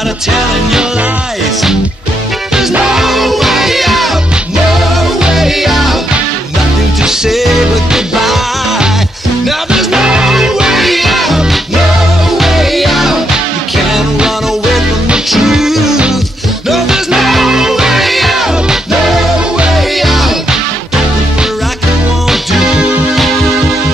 Out of telling your lies.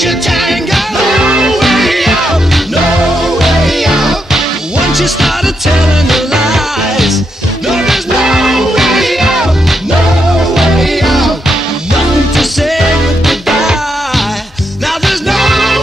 You no way out, no way out. Once you started telling the lies, there's no way out, no way out. Nothing to say goodbye. Now there's no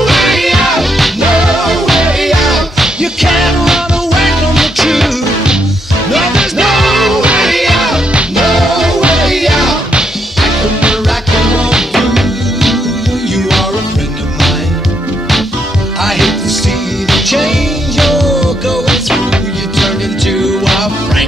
way out, no way out. You can't run.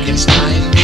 it's time.